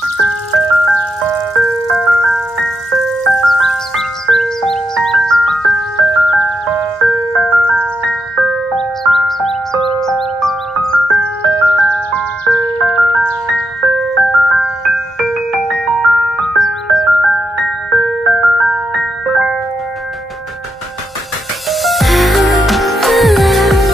Música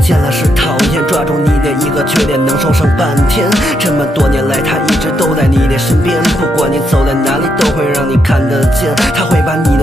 见了是讨厌，抓住你的一个缺点能说上半天。这么多年来，他一直都在你的身边，不管你走在哪里，都会让你看得见。他会把你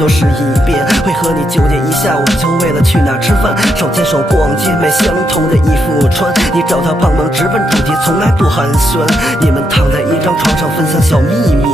的每瓶指甲油都试一遍，会和你纠结一下午，就为了去哪吃饭。手牵手逛街，买相同的衣服穿。你找他帮忙，直奔主题，从来不寒暄。你们躺在一张床上，分享小秘密，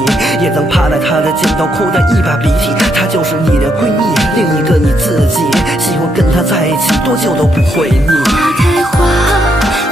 也曾趴在他的肩头，哭得一把鼻涕。她就是你的闺蜜，另一个你自己，喜欢跟她在一起，多久都不会腻。花开花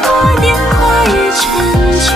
落，年华已成疾。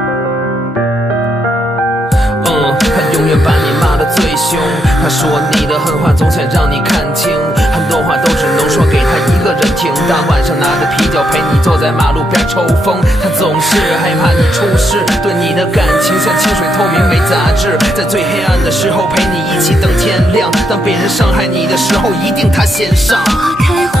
他永远把你骂得最凶。他说你的狠话总想让你看清，很多话都只能说给他一个人听。大晚上拿着啤酒陪你坐在马路边抽风，他总是害怕你出事，对你的感情像清水透明没杂质，在最黑暗的时候陪你一起等天亮。当别人伤害你的时候，一定他先上。花开花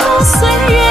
落，岁月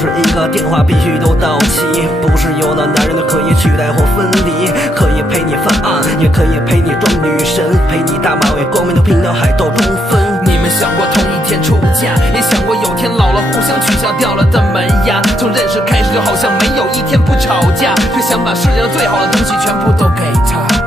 是一个电话必须都到齐，不是有了男人就可以取代或分离，可以陪你犯案，也可以陪你装女神，陪你大马尾光明的平到海斗中分。你们想过同一天出嫁，也想过有天老了互相取消掉了的门牙。从认识开始，就好像没有一天不吵架，却想把世界上最好的东西全部都给他。